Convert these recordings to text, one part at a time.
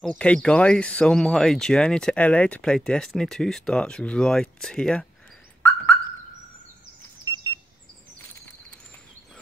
Okay guys, so my journey to LA to play Destiny 2 starts right here.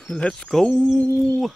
Let's go!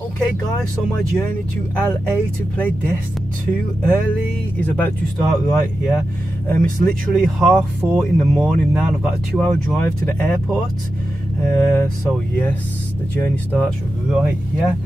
Okay guys, so my journey to LA to play Destiny 2 early is about to start right here. Um, it's literally half four in the morning now and I've got a two hour drive to the airport. Uh, so yes, the journey starts right here.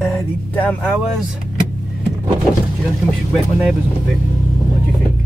Um, these early damn hours. Do you reckon we should wake my neighbours up a bit? What do you think?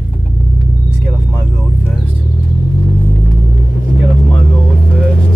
Let's get off my road first. Let's get off my road first.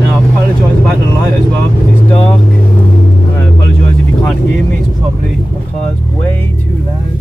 Now I apologise about the light as well because it's dark. And I apologise if you can't hear me, it's probably because way too loud.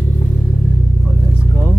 But let's go.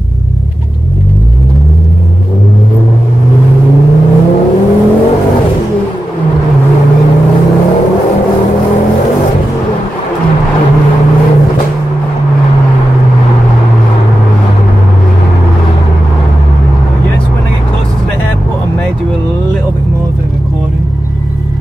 Yes, when I get closer to the airport, I may do a little bit more of the recording.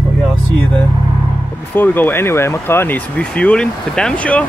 But yeah, I'll see you there. But before we go anywhere, my car needs refueling for damn sure.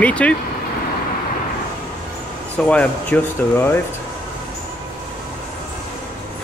Me too. So I have just arrived.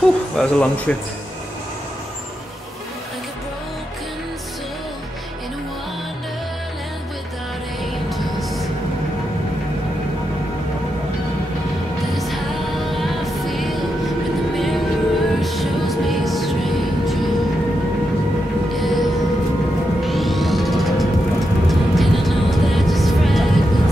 Whew, that was a long trip.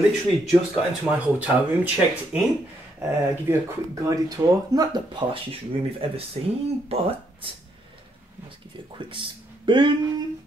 Literally just got into my hotel room, checked in. Uh, give you a quick guided tour. Not the poshest room you've ever seen, but let's give you a quick spin.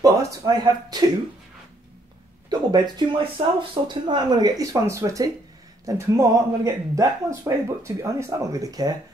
But I have two double beds to myself, so tonight I'm gonna get this one sweaty. Then tomorrow I'm gonna get that one sweaty. But to be honest, I don't really care.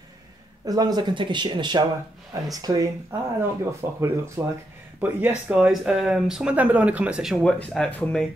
As long as I can take a shit in the shower and it's clean, I don't give a fuck what it looks like. But yes, guys, um, someone down below in the comment section works out for me.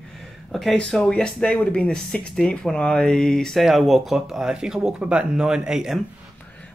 Okay, so yesterday would have been the 16th when I say I woke up. I think I woke up about 9 a.m.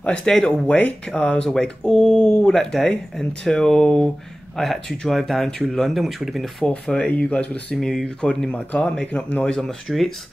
I stayed awake. I was awake all that day until I had to drive down to London, which would have been the 4:30. You guys would have seen me recording in my car, making up noise on the streets.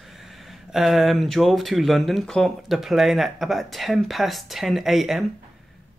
Um, drove to London, caught the plane at about 10 past 10 a.m.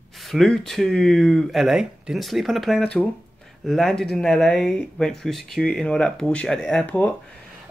Flew to LA, didn't sleep on the plane at all. Landed in LA, went through security and all that bullshit at the airport.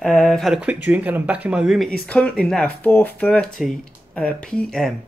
Uh, I've had a quick drink and I'm back in my room. It is currently now 4:30 uh, p.m.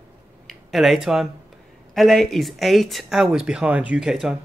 LA time. LA is eight hours behind UK time.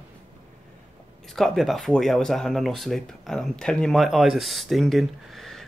It's got to be about 40 hours I had no sleep, and I'm telling you, my eyes are stinging.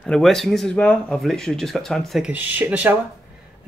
And the worst thing is, as well, I've literally just got time to take a shit in the shower,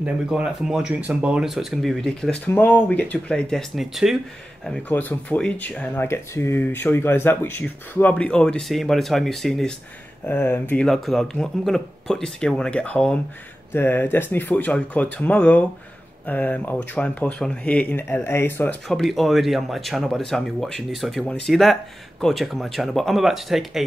and then we're going out for more drinks and bowling, so it's going to be ridiculous. Tomorrow we get to play Destiny 2 and record some footage, and I get to show you guys that, which you've probably already seen by the time you've seen this um, vlog, because I'm going to put this together when I get home. The Destiny footage I record tomorrow, um, I will try and post one here in LA, so that's probably already on my channel by the time you're watching this. So if you want to see that, go check on my channel. But I'm about to take a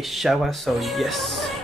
shower, so yes.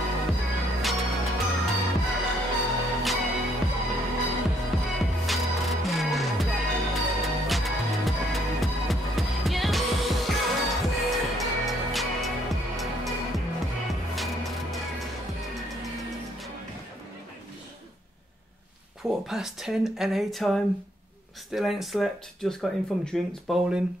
Quarter past 10 LA time. Still ain't slept. Just got in from drinks, bowling.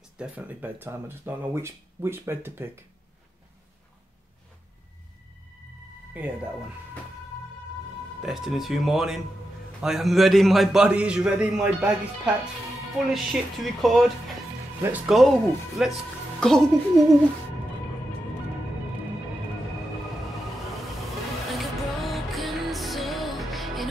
It's definitely bedtime. I just don't know which which bed to pick. Yeah, that one. Best Destiny 2 morning. I am ready, my body is ready, my bag is packed, full of shit to record. Let's go, let's go.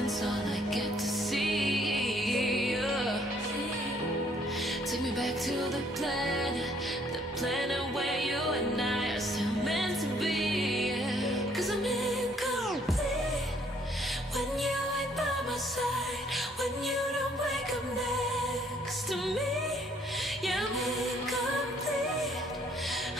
Absence all I get to see. Take me back to the planet, the planet where you and I are still meant to be. Cause I'm incomplete when you ain't by my side, when you don't wake up next to me. Yeah, I'm incomplete.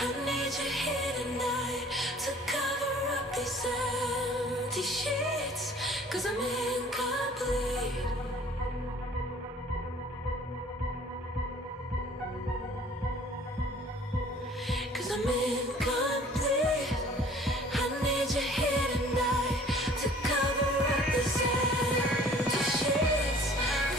I need you here tonight to cover up these empty sheets. Cause I'm incomplete.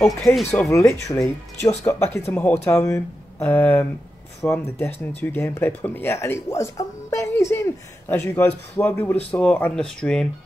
Okay, so I've literally just got back into my hotel room um, from the Destiny 2 gameplay premiere, and it was amazing. As you guys probably would have saw on the stream.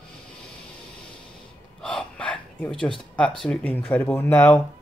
Oh man, it was just absolutely incredible. Now,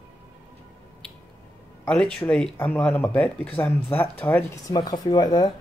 I literally am lying on my bed because I'm that tired. You can see my coffee right there.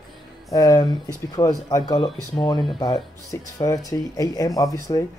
Um, it's because I got up this morning about 6:30 a.m. Obviously,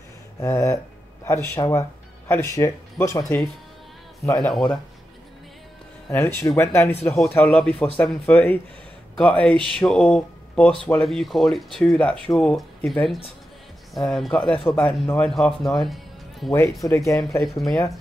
uh, had a shower, had a shit, brushed my teeth, not in that order, and I literally went down into the hotel lobby for 7:30, got a shuttle bus, whatever you call it, to that show event. Um, got there for about nine, half nine. Wait for the gameplay premiere,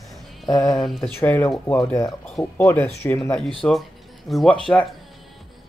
um, the trailer, well, the whole- or the stream and that you saw. We watched that.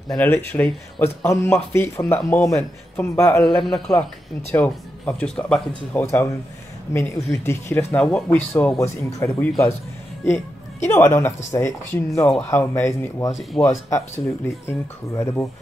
Then I literally was on my feet from that moment, from about 11 o'clock until I've just got back into the hotel room. I mean, it was ridiculous. Now, what we saw was incredible. You guys, it, you know, I don't have to say it because you know how amazing it was. It was absolutely incredible.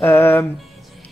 Um,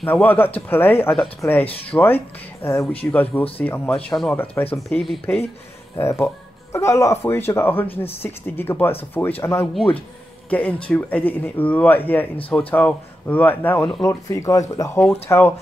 now, what I got to play, I got to play a strike, uh, which you guys will see on my channel. I got to play some PvP, uh, but I got a lot of footage. I got 160 gigabytes of footage, and I would get into editing it right here in this hotel right now and upload it for you guys. But the hotel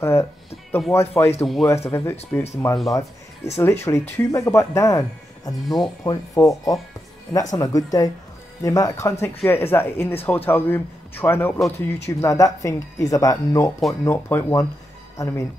Uh, the, the Wi-Fi is the worst I've ever experienced in my life. It's literally two megabyte down and 0.4 up, and that's on a good day. The amount of content creators that are in this hotel room trying to upload to YouTube now, that thing is about 0.0.1, and I mean,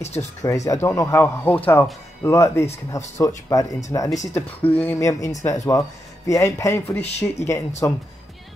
it's just crazy. I don't know how a hotel like this can have such bad internet, and this is the premium internet as well. If you ain't paying for this shit, you're getting some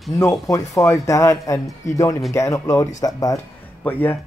0.5 down, and you don't even get an upload. It's that bad. But yeah,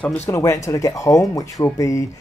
so I'm just gonna wait until I get home, which will be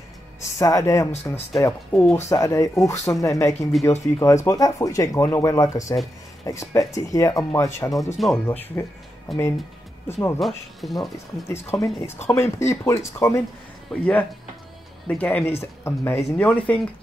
Saturday. I'm just gonna stay up all Saturday, all Sunday, making videos for you guys. But that footage ain't going nowhere. Like I said, expect it here on my channel. There's no rush for it. I mean, there's no rush. There's no. It's, it's coming. It's coming, people. It's coming. But yeah, the game is amazing. The only thing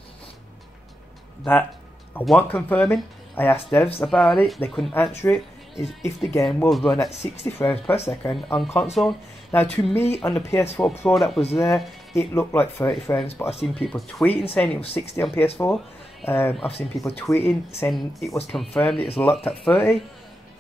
that I want confirming, I asked devs about it, they couldn't answer it, is if the game will run at 60 frames per second on console. Now, to me, on the PS4 Pro that was there, it looked like 30 frames, but I've seen people tweeting saying it was 60 on PS4. Um, I've seen people tweeting saying it was confirmed it was locked at 30.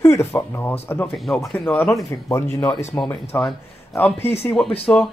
Who the fuck knows? I don't think nobody knows. I don't even think Bungie know at this moment in time. On PC, what we saw,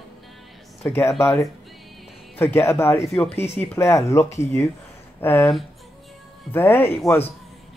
forget about it. Forget about it. If you're a PC player, lucky you. Um, there it was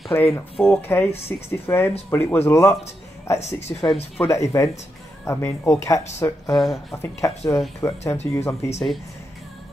playing 4K 60 frames, but it was locked at 60 frames for that event. I mean, or caps. Uh, I think caps are the correct term to use on PC.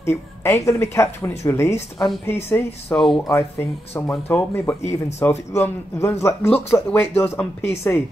It ain't going to be capped when it's released on PC, so I think someone told me. But even so, if it run, runs like looks like the way it does on PC,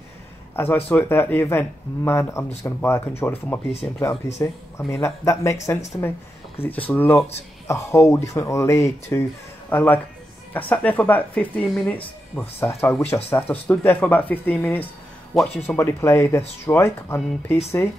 as I saw it there at the event, man, I'm just going to buy a controller for my PC and play it on PC. I mean, that that makes sense to me because it just looked a whole different league to. I like. I sat there for about 15 minutes. Well, sat. I wish I sat. I stood there for about 15 minutes watching somebody play the Strike on PC.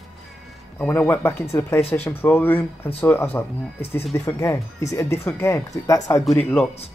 And when I went back into the PlayStation Pro room and saw it, I was like, mm, "Is this a different game? Is it a different game?" Because that's how good it looks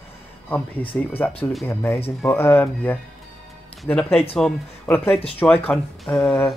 on PC. It was absolutely amazing. But um, yeah. Then I played some. Well, I played the Strike on uh,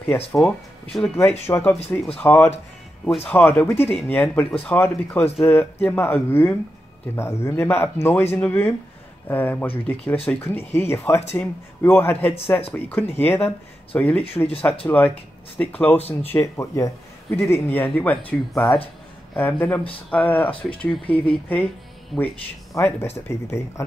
PS4, which was a great strike. Obviously, it was hard. It was harder. We did it in the end, but it was harder because the the amount of room, the amount of room, the amount of noise in the room um, was ridiculous. So you couldn't hear your fight team. We all had headsets, but you couldn't hear them. So you literally just had to like stick close and shit. But yeah, we did it in the end. It went too bad. Um, then I'm, uh, I switched to PvP, which I ain't the best at PvP. On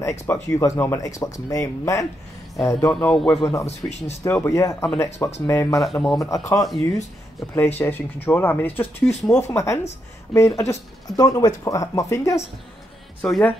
Xbox, you guys know I'm an Xbox main man. Uh, don't know whether or not I'm switching still, but yeah, I'm an Xbox main man at the moment. I can't use the PlayStation controller. I mean, it's just too small for my hands. I mean, I just I don't know where to put my fingers. So yeah,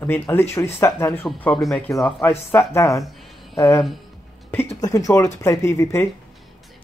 I mean, I literally sat down. This will probably make you laugh. I sat down, um, picked up the controller to play PvP,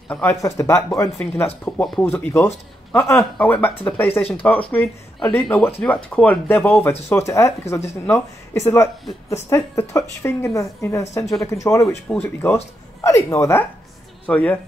and I pressed the back button, thinking that's what pulls up your ghost. Uh-uh. I went back to the PlayStation title screen. I didn't know what to do. I had to call a dev over to sort it out because I just didn't know. It's like the the, the touch thing in the in the center of the controller which pulls up your ghost. I didn't know that. So yeah.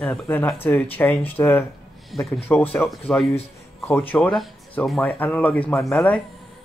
Uh, but then I had to change the the control setup because I use Cold Shoulder. So my analog is my melee.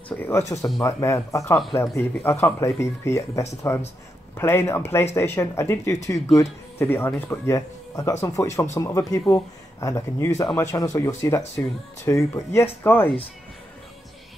So it was just a nightmare. I can't play on PvP. I can't play PvP at the best of times. Playing it on PlayStation, I didn't do too good to be honest. But yeah, I got some footage from some other people, and I can use that on my channel. So you'll see that soon too. But yes, guys,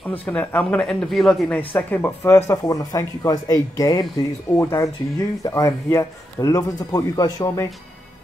I'm just gonna I'm gonna end the vlog in a second. But first off, I want to thank you guys again because it's all down to you that I am here. The love and support you guys show me,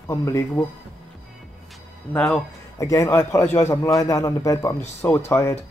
unbelievable. Now, again, I apologise. I'm lying down on the bed, but I'm just so tired.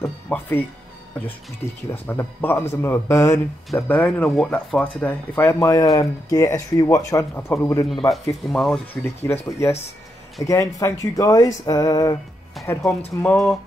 The, my feet are just ridiculous, man. The bottoms of them are burning. They're burning. I walked that far today. If I had my um, Gear S3 watch on, I probably would have done about 50 miles. It's ridiculous, but yes. Again, thank you guys. Uh, head home tomorrow,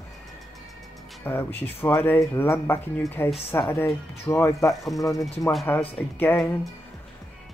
uh, which is Friday. Land back in UK Saturday. Drive back from London to my house again,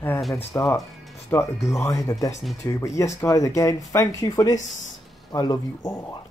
and then start start the grind of Destiny 2. But yes, guys, again, thank you for this. I love you all.